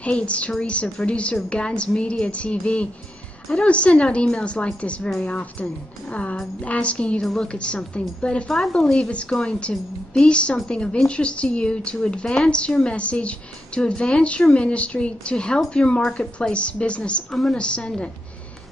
Hey, it's Theresa, producer of Guidance Media TV. I don't send out emails like this very often, uh, asking you to look at something, but if I believe it's going to be something of interest to you to advance your message, to advance your ministry, to help your marketplace business, I'm going to send it.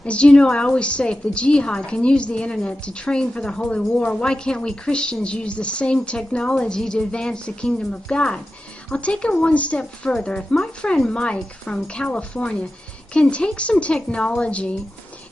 As you know, I always say if the jihad can use the internet to train for the holy war, why can't we Christians use the same technology to advance the kingdom of God? I'll take it one step further. If my friend Mike from California can take some technology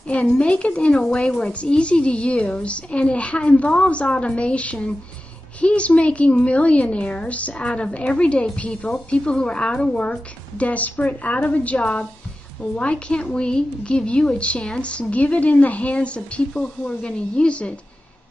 and make it in a way where it's easy to use and it involves automation, he's making millionaires out of everyday people, people who are out of work, desperate, out of a job. Why can't we give you a chance, give it in the hands of people who are going to use it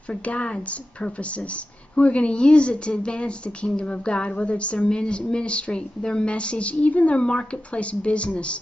for God's purposes? who are going to use it to advance the kingdom of God, whether it's their ministry, their message, even their marketplace business.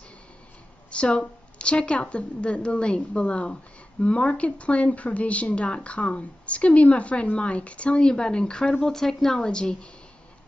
So check out the, the, the link below marketplanprovision.com. It's going to be my friend Mike telling you about incredible technology.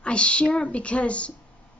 I share it because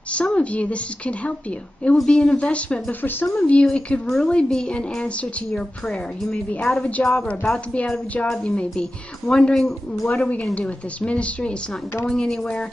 some of you, this could help you. It would be an investment, but for some of you, it could really be an answer to your prayer. You may be out of a job or about to be out of a job. You may be wondering, what are we going to do with this ministry? It's not going anywhere.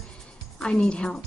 I need help.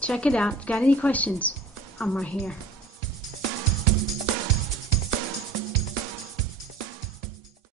Check it out. Got any questions? I'm right here.